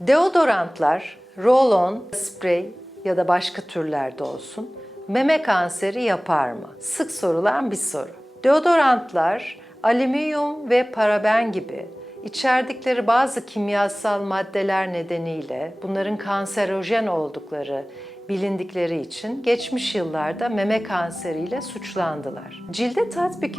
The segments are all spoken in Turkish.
Deodorantlar, roll-on, sprey ya da başka türlerde olsun meme kanseri yapar mı? Sık sorulan bir soru. Deodorantlar alüminyum ve paraben gibi içerdikleri bazı kimyasal maddeler nedeniyle bunların kanserojen oldukları bilindikleri için geçmiş yıllarda meme kanseriyle suçlandılar. Cilde tatbik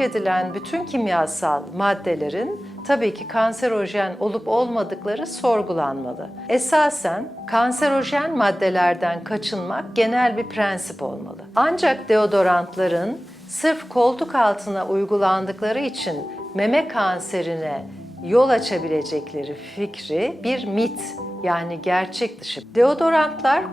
edilen bütün kimyasal maddelerin tabii ki kanserojen olup olmadıkları sorgulanmalı. Esasen kanserojen maddelerden kaçınmak genel bir prensip olmalı. Ancak deodorantların sırf koltuk altına uygulandıkları için meme kanserine yol açabilecekleri fikri bir mit yani gerçek dışı. Deodorantlar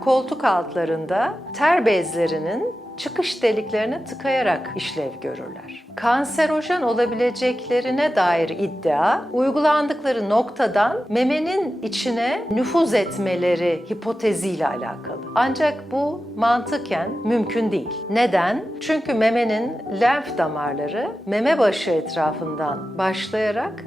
koltuk altlarında ter bezlerinin çıkış deliklerini tıkayarak işlev görürler. Kanserojen olabileceklerine dair iddia uygulandıkları noktadan memenin içine nüfuz etmeleri hipoteziyle alakalı. Ancak bu mantıken mümkün değil. Neden? Çünkü memenin lenf damarları meme başı etrafından başlayarak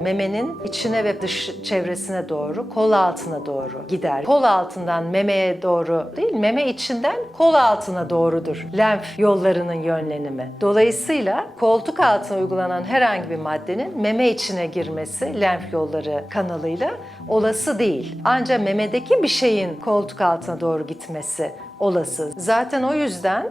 memenin içine ve dış çevresine doğru, kol altına doğru gider. Kol altından memeye doğru değil, meme içinden kol altına doğrudur lenf yollarının yönlenimi. Dolayısıyla koltuk altına uygulanan herhangi bir maddenin meme içine girmesi lenf yolları kanalıyla olası değil. Ancak memedeki bir şeyin koltuk altına doğru gitmesi olası. Zaten o yüzden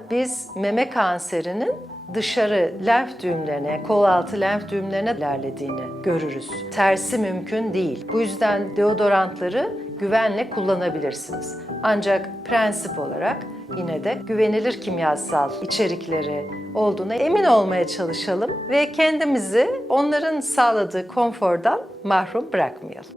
biz meme kanserinin dışarı lenf düğümlerine, kol altı lenf düğümlerine ilerlediğini görürüz. Tersi mümkün değil. Bu yüzden deodorantları güvenle kullanabilirsiniz. Ancak prensip olarak yine de güvenilir kimyasal içerikleri olduğuna emin olmaya çalışalım ve kendimizi onların sağladığı konfordan mahrum bırakmayalım.